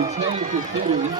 and change the city